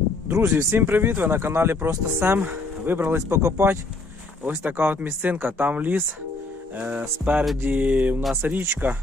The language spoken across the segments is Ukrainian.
Друзі, всім привіт! Ви на каналі Просто Сем. Вибрались покопати. Ось така от місцинка, там ліс. Е, спереді у нас річка.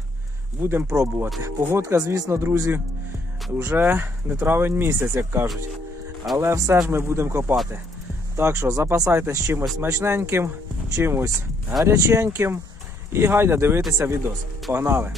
Будемо пробувати. Погодка, звісно, друзі, вже не травень місяць, як кажуть. Але все ж ми будемо копати. Так що запасайтесь чимось смачненьким, чимось гаряченьким. І гайда дивитися відос. Погнали!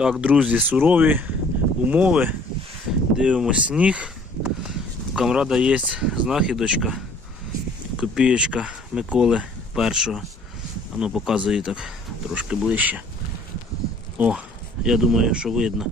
Так, друзі, сурові умови. Дивимось сніг. У камрада є знахідочка, копієчка Миколи першого. Ану показує так трошки ближче. О, я думаю, що видно.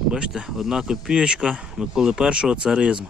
Бачите, одна копієчка Миколи першого царизм.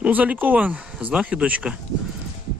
Ну, залікова знахідочка.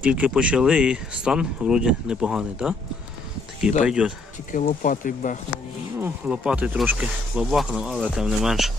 Тільки почали і стан вроді непоганий, так? Такий Да. пойдет. Тільки лопатою бахнув. Ну, трошки бабахнув, але тим не менш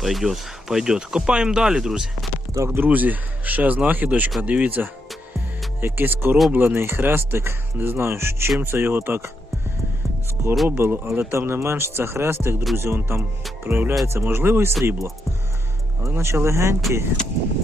пойдет. пойдет. Копаємо далі, друзі. Так, друзі, ще знахідочка, дивіться, якийсь короблений хрестик. Не знаю, чим це його так скоробило, але тим не менш це хрестик, друзі, он там проявляється, можливо, і срібло. Але наче легенький,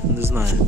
не знаю.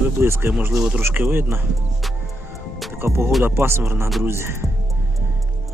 Виблискає, можливо, трошки видно. Така погода пасмурна, друзі.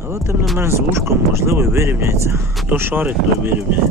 Але тим не менш з вушком можливо і вирівняється. Хто шарить, той вирівняє.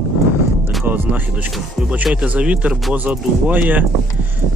Така от знахідочка. Вибачайте за вітер, бо задуває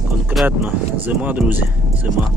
конкретно зима, друзі. Зима.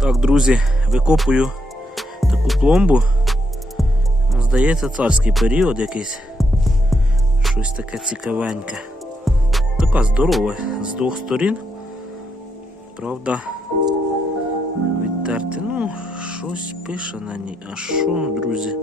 Так, друзі, викопую таку пломбу. Ну, Здається, царський період якийсь. Щось таке цікавеньке. Така здорова з двох сторін. Правда, щось пише на ній. А що, друзі?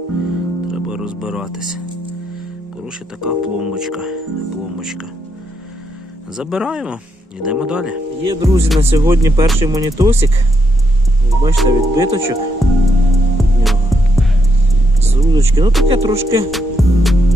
Треба розбиратись. Коротше, така пломбочка. пломбочка. Забираємо, йдемо далі. Є, друзі, на сьогодні перший монітосик. Бачите, відбиточок. в нього. З удочки. Ну таке трошки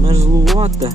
мерзлувате.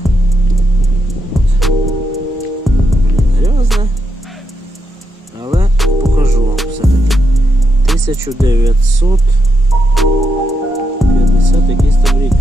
1950 якийсь там рік.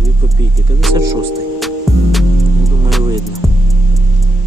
2 копійки. 56. Я думаю, видно.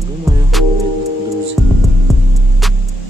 Думаю, видно, друзі.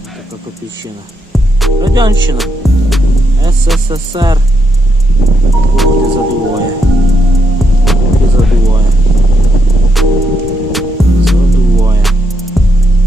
Така копійчина. Радянщина. СССР. Ох, задуває. Ох, задуває. Задуває.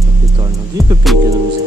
Капітально. 2 копійки, друзі.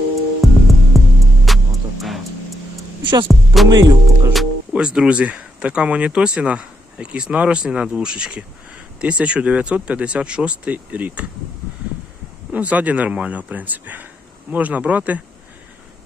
Зараз промию, покажу. Ось, друзі, така монітосіна, якісь наросні на двушечки. 1956 рік. Ну, ззаді нормально, в принципі. Можна брати,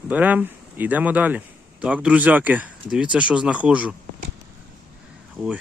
беремо йдемо далі. Так, друзяки, дивіться, що знаходжу. Ой,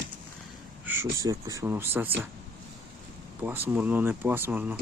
щось якось воно все це пасмурно, не пасмурно.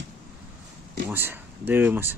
Ось, дивимось.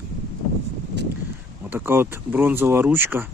Отака от бронзова ручка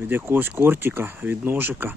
від якогось кортика, від ножика.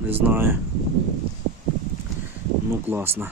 Не знаю. Ну класно.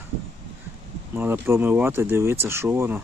Треба промивати, дивитися, що воно.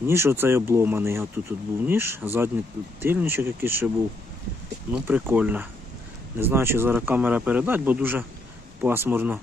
Ніж оцей обломаний, отут тут був ніж, задній тильничок якийсь ще був. Ну прикольно. Не знаю, чи зараз камера передать, бо дуже пасмурно.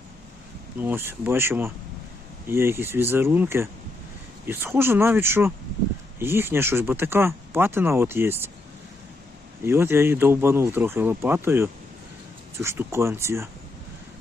Ну ось, бачимо, є якісь візерунки. І схоже навіть, що їхнє щось, бо така патина от є. І от я її довбанув трохи лопатою, цю штуканцію.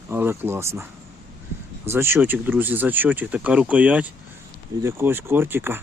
Але класно. Зачотик, друзі, зачотик. Така рукоять від якогось кортика.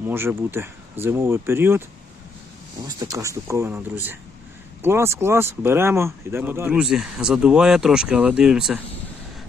Може бути зимовий період. Ось така штуковина, друзі. Клас, клас, беремо, йдемо далі. Друзі, задуває трошки, але дивимося.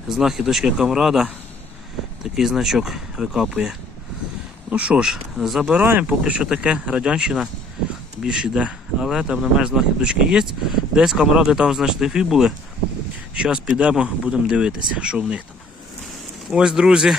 Знахідочка камрада. Такий значок викапує. Ну що ж, забираємо, поки що таке радянщина більше йде. Але там не менш знахідочки є. Десь камради там знайшли фі були. Зараз підемо, будемо дивитися, що в них там. Ось, друзі.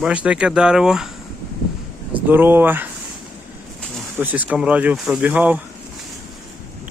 Бачите, яке дерево. Здорове. Хтось із камрадів пробігав.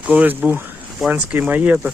Колись був панський маєток.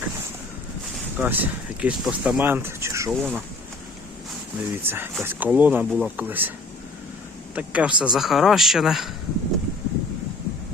Якась, якийсь постамент чи що воно. Дивіться, якась колона була колись. Таке все захаращене.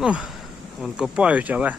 Ну, вон копають, але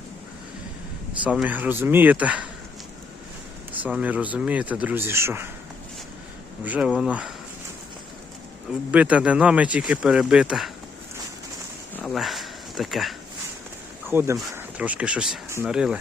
самі розумієте. Самі розумієте, друзі, що вже воно вбите не нами, тільки перебите. Але таке. Ходимо, трошки щось нарили.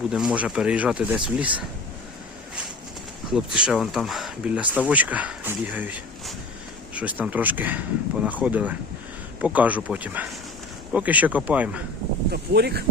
Будемо, може, переїжджати десь в ліс. Хлопці ще вон там біля ставочка бігають. Щось там трошки понаходили. Покажу потім. Поки що копаємо. Топорик.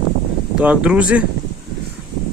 Так, друзі.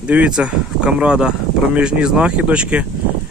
Дивіться, в камрада проміжні знахідочки.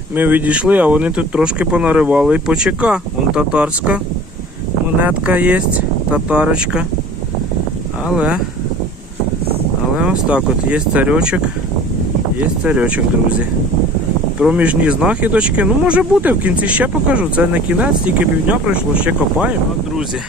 Ми відійшли, а вони тут трошки понаривали і почека. Вон татарська монетка є, татарочка. Але, але ось так от є царьочок. Є царьочок, друзі. Проміжні знахідочки. Ну, може бути, в кінці ще покажу. Це не кінець, тільки півдня пройшло, ще копаємо. Так, друзі.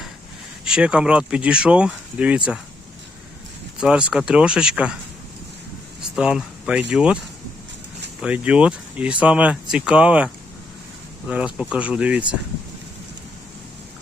Ще камрад підійшов. Дивіться. Царська трошечка. Стан пойдет. Пойдет. І саме цікаве, зараз покажу, дивіться.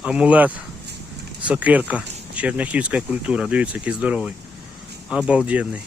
Амулет, сокирка, черняхівська культура, дивіться, який здоровий. Обалденний.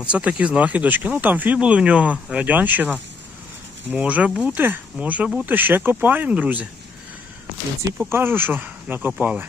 Оце такі знахідочки. Ну там фібули в нього, радянщина. Може бути, може бути. Ще копаємо, друзі. В кінці покажу, що накопали.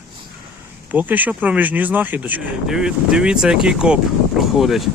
Поки що проміжні знахідочки. Диві- Дивіться, який коп проходить.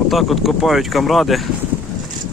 Отак от копають камради.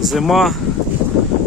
Зима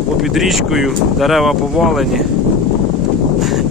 попід річкою, дерева повалені.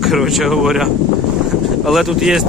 Коротше говоря. Але тут є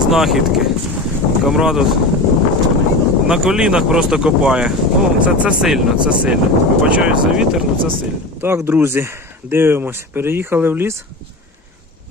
знахідки. Камрад от на колінах просто копає. Ну, це, це сильно, це сильно. Вибачаю за вітер, ну це сильно. Так, друзі, дивимось. Переїхали в ліс.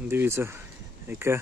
Дивіться, яке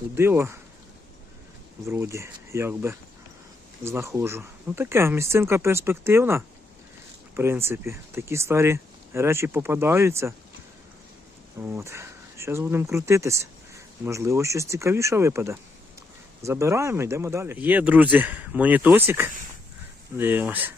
удило. Вроді, якби знаходжу. Ну таке, місцинка перспективна. В принципі, такі старі речі попадаються. От. Зараз будемо крутитись. Можливо, щось цікавіше випаде. Забираємо, йдемо далі. Є, друзі, монітосик. Дивимось.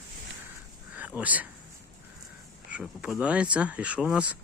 Ось. Що попадається. І що в нас?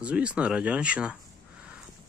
Звісно, радянщина.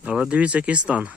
Але дивіться, який стан.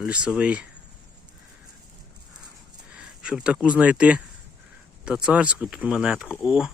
Лісовий. Щоб таку знайти та царську тут монетку. О!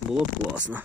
Було б класно.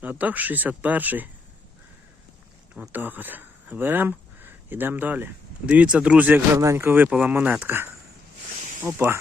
А так 61-й. Отак от. Беремо, йдемо далі. Дивіться, друзі, як гарненько випала монетка. Опа.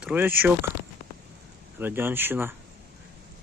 Троячок. Радянщина.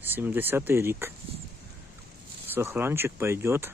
70-й рік. Сохранчик пойдет.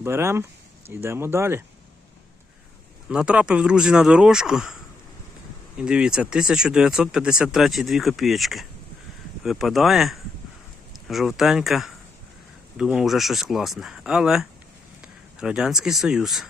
Берем, йдемо далі. Натрапив, друзі, на дорожку. І дивіться, 1953 2 копієчки. Випадає. Жовтенька. Думав, вже щось класне. Але Радянський Союз.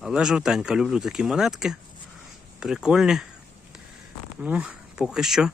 Але жовтенька. Люблю такі монетки. Прикольні. Ну, поки що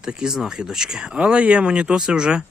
такі знахідочки. Але є монітоси вже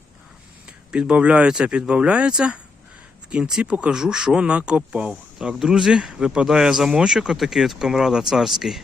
підбавляються, підбавляються. В кінці покажу, що накопав. Так, друзі, випадає замочок, отакий от комрада царський.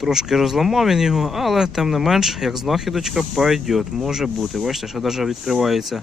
Трошки розламав він його, але тим не менш, як знахідочка пойде. Може бути. Бачите, що навіть відкривається.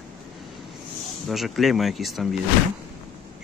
Навіть клейма якісь там є. Ну,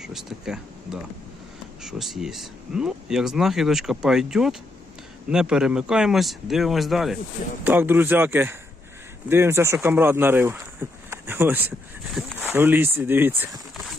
щось таке, да. Щось є. Ну, як знахідочка пойде. Не перемикаємось, дивимось далі. Так, друзяки, дивимося, що камрад нарив. Ось в лісі, дивіться.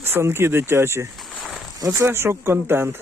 Санки дитячі. Оце шок-контент.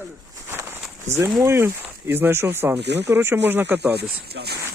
Зимою і знайшов санки. Ну, коротше, можна кататись.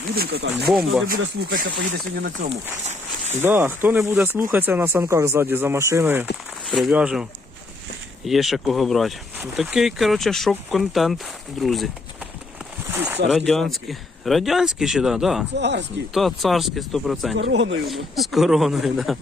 Будемо кататися. Бомба. Хто не буде слухатися, поїде сьогодні на цьому. Да, хто не буде слухатися на санках ззаді за машиною, прив'яжемо. Є ще кого брати. Ну, Такий, коротше, шок-контент, друзі. Радянський. Радянський ще, да, да. Царський. Та царський 100%. Короною. ну. З короною, да.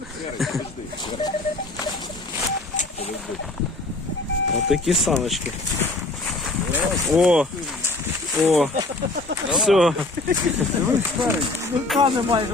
Отакі саночки. О! О! Все. Рука немає,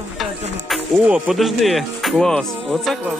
О, подожди. Клас. Оце клас.